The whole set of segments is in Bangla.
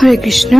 হরে কৃষ্ণ।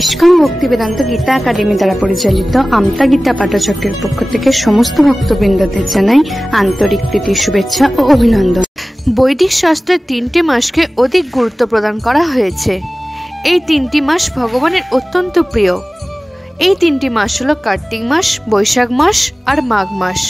ইস্কন ভক্তি বেদান্ত গীতা একাডেমি দ্বারা পরিচালিত আমতা গীতা পাঠচক্রের পক্ষ থেকে সমস্ত ভক্তবৃন্দদের জানাই আন্তরিক প্রীতি, শুভেচ্ছা ও অভিনন্দন। বৈদিক শাস্ত্রের তিনটি মাসকে অধিক গুরুত্ব প্রদান করা হয়েছে। এই তিনটি মাস ভগবানের অত্যন্ত প্রিয়। এই তিনটি মাস হলো কার্তিক মাস, বৈশাখ মাস আর মাঘ মাস।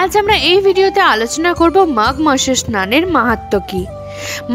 আজ আমরা এই ভিডিওতে আলোচনা করব মাঘ মাসের স্নানের মাহাত্ম কি।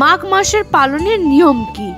মাঘ মাসের পালনের নিয়ম কি।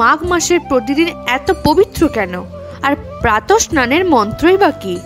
মাঘ মাসের প্রতিদিন এত পবিত্র কেন? আর প্রাত স্নানের মন্ত্রই বা কি?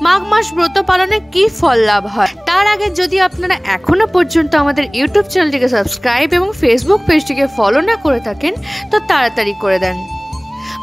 মাঘ মাস ব্রত পালনে কি ফল লাভ হয়? তার আগে যদি আপনারা এখনও পর্যন্ত আমাদের ইউটিউব চ্যানেলটিকে সাবস্ক্রাইব এবং ফেসবুক পেজটিকে ফলো না করে থাকেন, তো তাড়াতাড়ি করে দেন।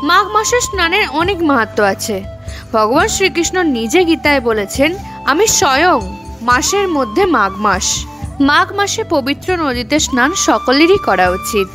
মাঘ মাসের স্নানের অনেক মাহাত্ম আছে। ভগবান শ্রীকৃষ্ণ নিজে গীতায় বলেছেন, আমি স্বয়ং মাসের মধ্যে মাঘ মাস। মাঘ মাসে পবিত্র নদীতে স্নান সকলেরই করা উচিত।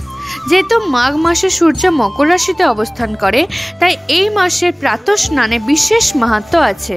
যেহেতু মাঘ মাসে সূর্য মকর রাশিতে অবস্থান করে, তাই এই মাসের প্রাত স্নানে বিশেষ মাহাত্ম আছে।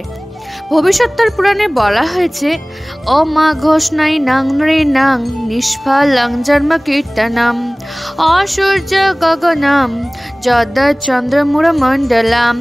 ভবিষ্যত্তর পুরাণে বলা হয়েছে অমাঘ স্নাই নাং রে নাং, নিষ্ফলং জন্ম কীর্তনাম, অসূর্য গগনম, যদ চন্দ্রমূর মণ্ডলাম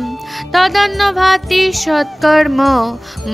তদন্ন ভাতি সৎকর্ম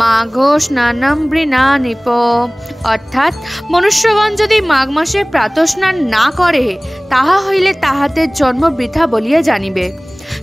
মাঘ স্নানম বৃণানিপ অর্থাৎ মনুষ্যগণ যদি মাঘ মাসে প্রাতস্নান না করে, তাহা হইলে তাহাদের জন্ম বৃথা বলিয়া জানিবে।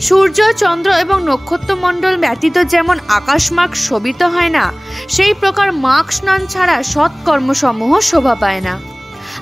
সূর্য, চন্দ্র এবং নক্ষত্রমণ্ডল ব্যতীত যেমন আকাশমার্গ শোভিত হয় না, সেই প্রকার মাঘ স্নান ছাড়া সৎকর্মসমূহ শোভা পায় না।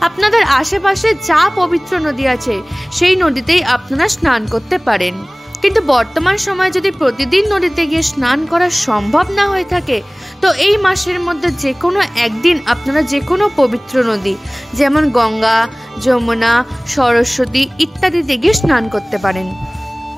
আপনাদের আশেপাশে যা পবিত্র নদী আছে, সেই নদীতেই আপনারা স্নান করতে পারেন। কিন্তু বর্তমান সময়ে যদি প্রতিদিন নদীতে গিয়ে স্নান করা সম্ভব না হয়ে থাকে, তো এই মাসের মধ্যে যে কোনো একদিন আপনারা যে কোনো পবিত্র নদী, যেমন গঙ্গা, যমুনা, সরস্বতী ইত্যাদিতে গিয়ে স্নান করতে পারেন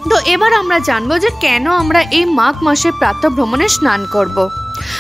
তো এবার আমরা জানব যে কেন আমরা এই মাঘ মাসে প্রাতঃভ্রমণে স্নান করব।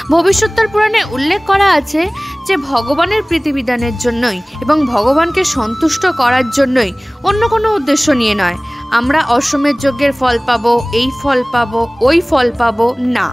ভবিষ্যত্তর পুরাণে উল্লেখ করা আছে যে ভগবানের প্রীতিবিধানের জন্যই এবং ভগবানকে সন্তুষ্ট করার জন্যই অন্য কোনো উদ্দেশ্য নিয়ে নয়। আমরা অসমের যজ্ঞের ফল পাবো, এই ফল পাবো, ওই ফল পাবো, না।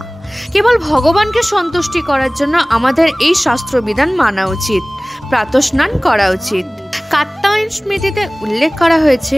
কেবল ভগবানকে সন্তুষ্টি করার জন্য আমাদের এই শাস্ত্রবিধান মানা উচিত, প্রাতস্নান করা উচিত। কাত্তায়ন স্মৃতিতে উল্লেখ করা হয়েছে,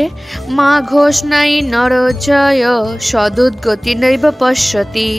মা ঘোষণাই নরজয় সদুদ্গতি নৈব পশ্যতি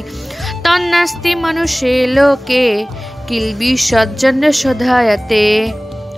তন্নাস্তি মানুষে লোকে কিলবি সজ্জন সধায়াতে।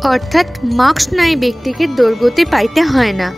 অর্থাৎ মাস্ক নাই ব্যক্তিকে দুর্গতি পাইতে হয় না।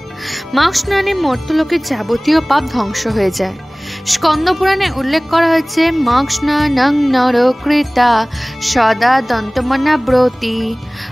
মাঘ স্নানে মর্তলোকের যাবতীয় পাপ ধ্বংস হয়ে যায়। স্কন্দপুরাণে উল্লেখ করা হয়েছে, মাঘ স্নানং নরকৃতা সদা দন্তমনা ব্রতি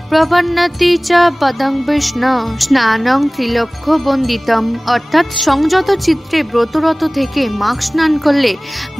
প্রপন্নতি চ পদং বিষ্ণু স্নানং ত্রিলক্ষ বন্দিতম। অর্থাৎ সংযত চিত্রে ব্রতরত থেকে মাঘ স্নান করলে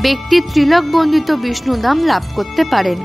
ব্যক্তি ত্রিলক বন্দিত বিষ্ণুধাম লাভ করতে পারেন।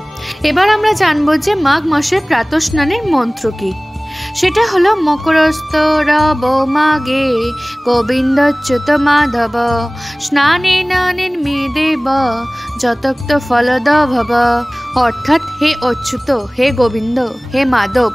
এবার আমরা জানব যে মাঘ মাসের প্রাতঃস্নানের মন্ত্র কি। সেটা হলো মকরস্থ রব মাগে গোবিন্দচ্যুত মাধব। স্নানে নানেন দেব, যতক্ত ফলদ ভব অর্থাৎ হে অচ্যুত, হে গোবিন্দ, হে মাধব,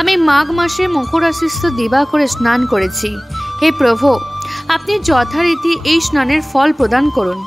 আমি মাঘ মাসে মকর রাশিস্থ দিবা করে স্নান করেছি। হে প্রভু, আপনি যথারীতি এই স্নানের ফল প্রদান করুন।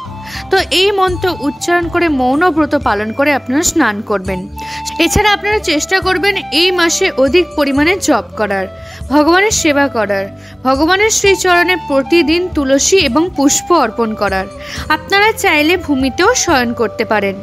তো এই মন্ত্র উচ্চারণ করে মৌনব্রত পালন করে আপনারা স্নান করবেন। এছাড়া আপনারা চেষ্টা করবেন এই মাসে অধিক পরিমাণে জপ করার, ভগবানের সেবা করার, ভগবানের শ্রীচরণে প্রতিদিন তুলসী এবং পুষ্প অর্পণ করার। আপনারা চাইলে ভূমিতেও শয়ন করতে পারেন,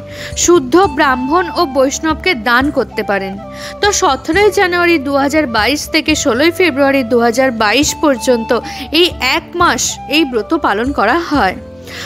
শুদ্ধ ব্রাহ্মণ ও বৈষ্ণবকে দান করতে পারেন। তো সতেরোই জানুয়ারি দু হাজার বাইশ থেকে ষোলোই ফেব্রুয়ারি দু হাজার বাইশ পর্যন্ত এই এক মাস এই ব্রত পালন করা হয়।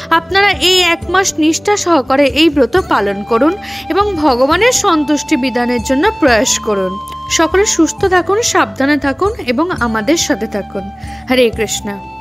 আপনারা এই এক মাস নিষ্ঠা সহকারে এই ব্রত পালন করুন এবং ভগবানের সন্তুষ্টি বিধানের জন্য প্রয়াস করুন। সকলে সুস্থ থাকুন, সাবধানে থাকুন এবং আমাদের সাথে থাকুন। হরে কৃষ্ণ।